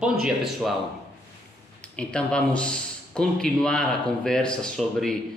Bom dia, pessoal. Então vamos continuar a conversa sobre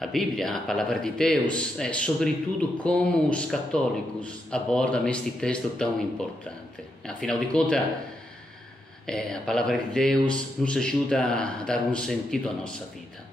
a Bíblia, a palavra de Deus, e sobretudo como os católicos abordam este texto tão importante. Afinal de contas, é, a palavra de Deus nos ajuda a dar um sentido à nossa vida.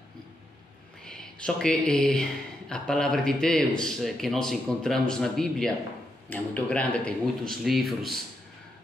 Só que é, a palavra de Deus que nós encontramos na Bíblia é muito grande, tem muitos livros,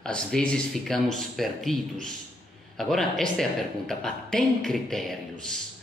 às vezes ficamos perdidos. Agora, esta é a pergunta: tem critérios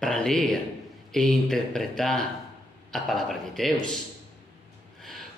para ler e interpretar a palavra de Deus?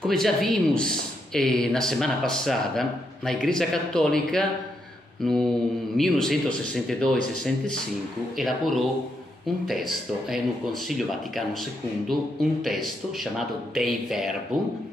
Como já vimos eh, na semana passada, na Igreja Católica, no 1962-65, elaborou um texto, eh, no Concílio Vaticano II, um texto chamado Dei Verbum,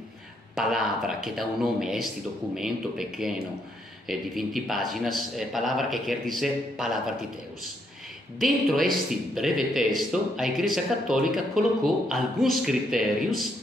palavra que dá um nome a este documento pequeno eh, de 20 páginas, eh, palavra que quer dizer palavra de Deus. Dentro este breve texto, a Igreja Católica colocou alguns critérios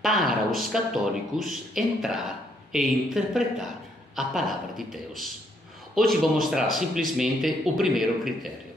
para os católicos entrar e interpretar a palavra de Deus. Hoje vou mostrar simplesmente o primeiro critério,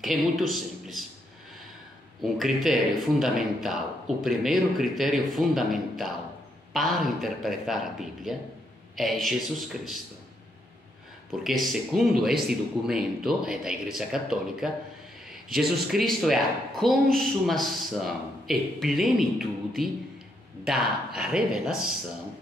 que é muito simples. Um critério fundamental, o primeiro critério fundamental para interpretar a Bíblia é Jesus Cristo. Porque, segundo este documento é da Igreja Católica, Jesus Cristo é a consumação e plenitude da revelação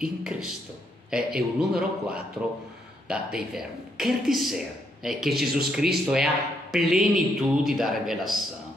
em Cristo. É, é o número 4 da, dei verbo. Quer dizer é que Jesus Cristo é a plenitude da revelação.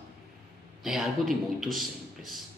É algo de muito simples.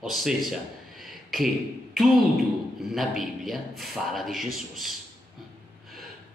Ou seja, que tudo na Bíblia fala de Jesus.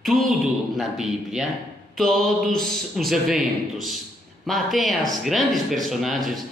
Tudo na Bíblia, todos os eventos, mas até as grandes personagens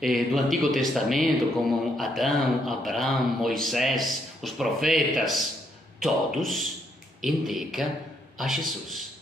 eh, do Antigo Testamento, como Adão, Abraão, Moisés, os profetas, todos indicam a Jesus.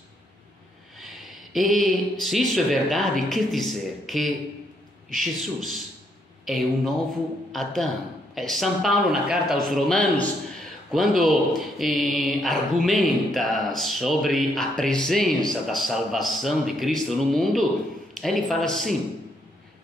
E se isso é verdade, quer dizer que Jesus é o novo Adão São Paulo, na carta aos Romanos, quando eh, argumenta sobre a presença da salvação de Cristo no mundo, ele fala assim: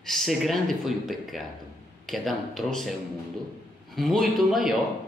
se grande foi o pecado que Adão trouxe ao mundo, muito maior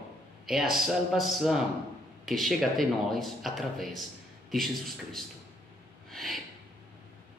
é a salvação que chega até nós através de Jesus Cristo.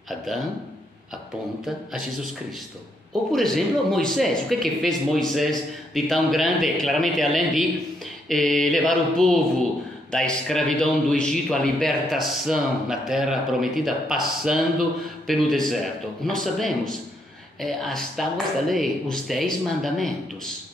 Adão aponta a Jesus Cristo. Ou, por exemplo, Moisés. O que, é que fez Moisés de tão grande? Claramente, além de eh, levar o povo da escravidão do Egito à libertação na terra prometida, passando pelo deserto. Nós sabemos eh, as tábuas da lei, os dez mandamentos.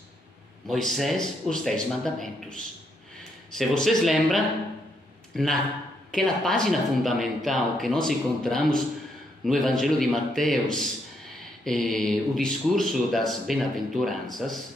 Moisés, os dez mandamentos. Se vocês lembram, naquela página fundamental que nós encontramos no Evangelho de Mateus, eh, o discurso das bem-aventuranças,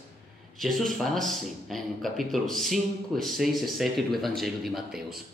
Jesus fala assim, né, no capítulo 5, 6 e 7 do Evangelho de Mateus: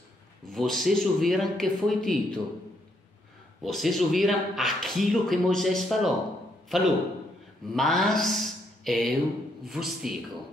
Vocês ouviram que foi dito, vocês ouviram aquilo que Moisés falou, falou, mas eu vos digo.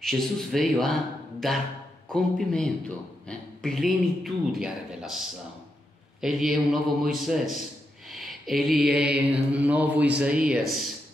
Jesus veio a dar cumprimento, né, plenitude à revelação. Ele é um novo Moisés ele é um novo Isaías.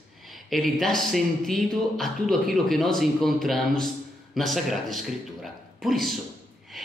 Ele dá sentido a tudo aquilo que nós encontramos na Sagrada Escritura. Por isso,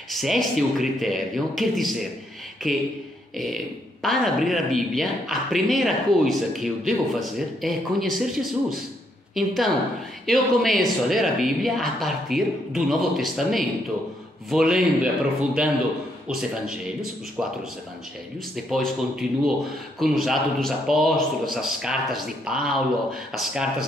se este é o critério, quer dizer que eh, para abrir a Bíblia, a primeira coisa que eu devo fazer é conhecer Jesus. Então, eu começo a ler a Bíblia a partir do Novo Testamento, vou lendo e aprofundando os evangelhos, os quatro evangelhos, depois continuo com os Atos dos Apóstolos, as cartas de Paulo, as cartas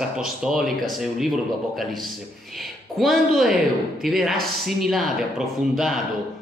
apostólicas e o livro do Apocalipse. Quando eu tiver assimilado e aprofundado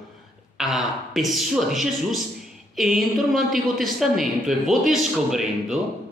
a pessoa de Jesus, entro no Antigo Testamento e vou descobrindo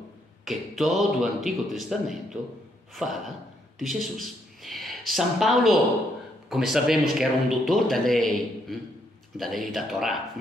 que todo o Antigo Testamento fala de Jesus. São Paulo, como sabemos que era um doutor da lei, hum, da lei da Torá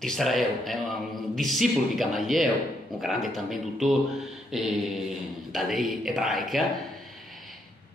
de Israel, é um discípulo de Gamaliel, um grande também doutor eh, da lei hebraica.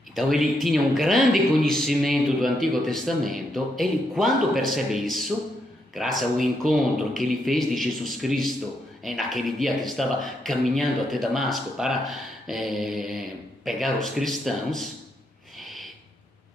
Então Então ele tinha um grande conhecimento do Antigo Testamento, ele quando percebe isso, graças ao encontro que ele fez de Jesus Cristo, eh, naquele dia que estava caminhando até Damasco para eh, pegar os cristãos,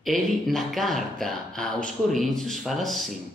ele na carta aos Coríntios fala assim: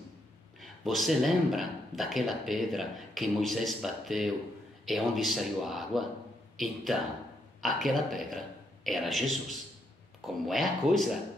Você lembra daquela pedra que Moisés bateu e onde saiu a água? Então, aquela pedra era Jesus. Como é a coisa?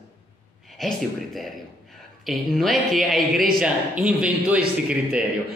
Este é o critério. E não é que a igreja inventou este critério,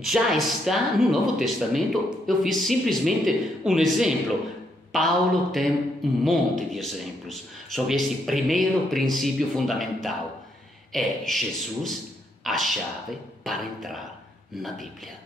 já está no Novo Testamento. Eu fiz simplesmente um exemplo. Paulo tem um monte de exemplos sobre este primeiro princípio fundamental. É Jesus a chave para entrar na Bíblia.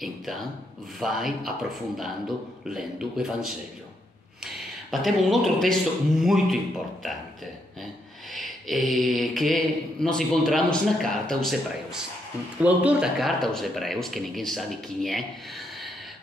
Então, vai aprofundando lendo o Evangelho. Ma temos um outro texto muito importante, eh, que nós encontramos na carta aos Hebreus. O autor da carta aos Hebreus, que ninguém sabe quem é,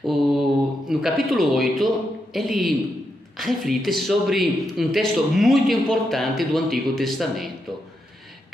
no capítulo 8, ele riflette sobre um texto muito importante do Antigo Testamento,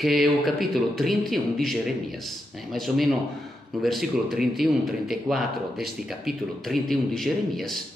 che è o capitolo 31 di Geremias, eh, mais ou menos no versículo 31, 34 deste capítulo 31 di Geremias,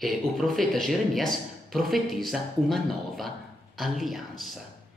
eh, o profeta Geremias profetiza uma nova aliança.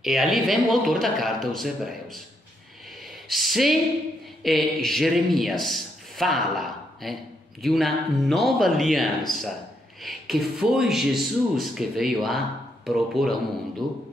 E ali vem o autor da carta aos Hebreus. Se eh, Geremias fala eh, de uma nova aliança que foi Jesus que veio a propor ao mundo,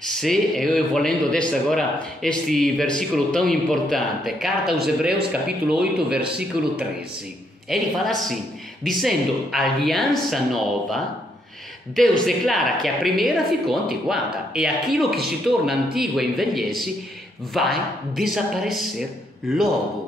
se eu vou lendo adesso agora este versículo tão importante, carta aos Hebreus, capítulo 8, versículo 13. Ele fala assim, dizendo aliança nova, Deus declara que a primeira ficou antiguada e aquilo que se torna antigo e envelhece vai desaparecer logo.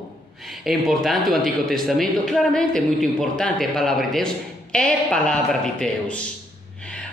É importante o Antigo Testamento? Claramente é muito importante, a palavra de Deus é palavra de Deus.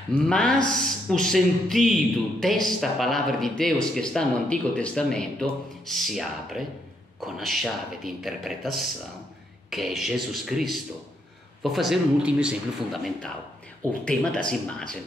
Mas o sentido desta palavra de Deus que está no Antigo Testamento se abre com a chave de interpretação que é Jesus Cristo. Vou fazer um último exemplo fundamental: o tema das imagens.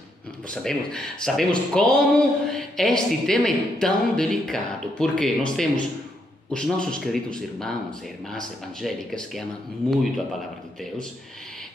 Sabemos, sabemos como este tema é tão delicado, porque nós temos os nossos queridos irmãos e irmãs evangélicas que amam muito a palavra de Deus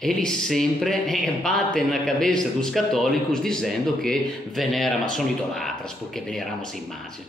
eles sempre batem na cabeça dos católicos dizendo que veneram, são idolatras porque veneramos imagens.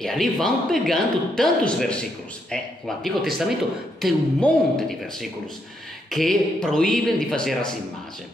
E ali vão pegando tantos versículos. É, o Antigo Testamento tem um monte de versículos que proíbem de fazer as imagens.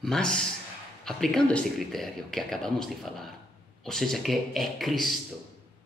Mas, aplicando este critério que acabamos de falar, ou seja, que é Cristo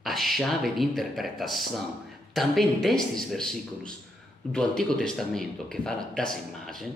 a chave de interpretação também destes versículos, do Antigo Testamento que fala das imagens,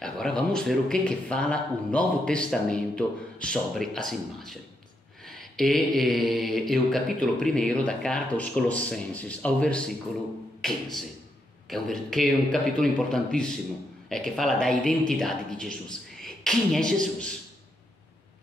agora vamos ver o que, que fala o Novo Testamento sobre as imagens. E, é, é o capítulo 1 da carta aos Colossenses, ao versículo 15, que é um, que é um capítulo importantíssimo, é que fala da identidade de Jesus. Quem é Jesus?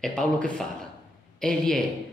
É Paulo que fala. Ele é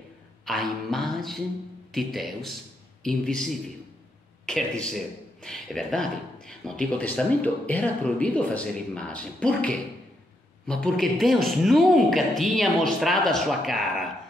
a imagem de Deus invisível. Quer dizer, é verdade, no Antigo Testamento era proibido fazer imagem. Por quê? Mas porque Deus nunca tinha mostrado a sua cara.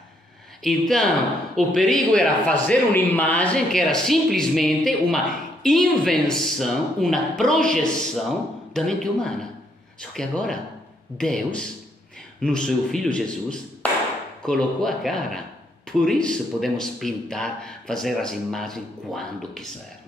Então, o perigo era fazer uma imagem que era simplesmente uma invenção, uma projeção da mente humana. Só que agora, Deus, no seu Filho Jesus, colocou a cara. Por isso podemos pintar, fazer as imagens quando quiser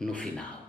no final.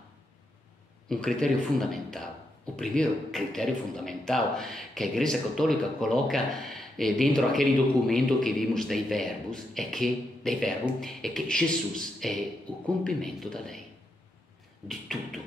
Um critério fundamental. O primeiro critério fundamental que a Igreja Católica coloca eh, dentro aquele documento que vimos dei verbos é que, dei verbo, é que Jesus é o cumprimento da lei. De tudo.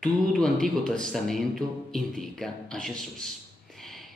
Tudo o Antigo Testamento indica a Jesus.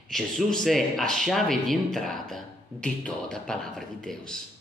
Jesus é a chave de entrada de toda palavra de Deus.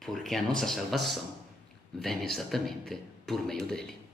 Porque a nossa salvação vem exatamente por meio dele.